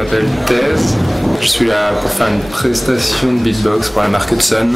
m'appelle Thèse. Je suis là pour faire une prestation de beatbox pour la marque Hudson.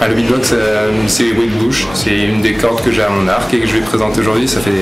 Ah, le beatbox, euh, c'est Wade Bush. C'est une des cordes que j'ai à mon arc et que je vais présenter aujourd'hui. Ça fait.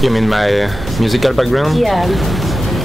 You mean my musical background? Yeah.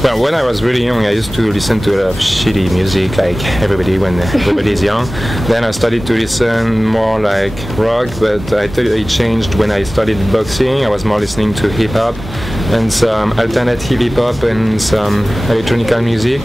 Well, when I was really young, I used to listen to a lot of shitty music, like everybody when everybody is young. Then I started to listen more like rock, but I totally changed when I started boxing. I was more listening to hip hop and some alternative hip hop and some electronic music.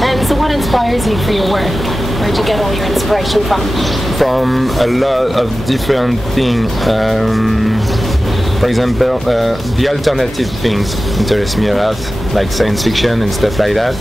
And so, what inspires you for your work? Where'd you get all your inspiration from? From a lot of different things. Um, for example, uh, the alternative things interest me a lot, like science fiction and stuff like that.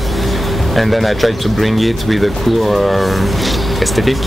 And then I try to bring it with a cool uh, aesthetic.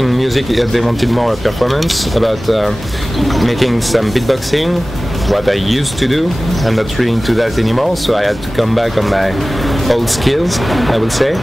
In music, they wanted more performance about uh, making some beatboxing, what I used to do. I'm not really into that anymore, so I had to come back on my old skills, I would say,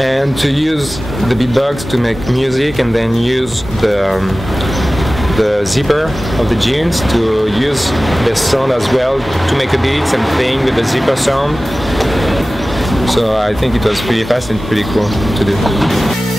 and to use the beatbox to make music, and then use the um, the zipper of the jeans to use the sound as well to make a beat and playing with the zipper sound. So I think it was pretty fast and pretty cool to do.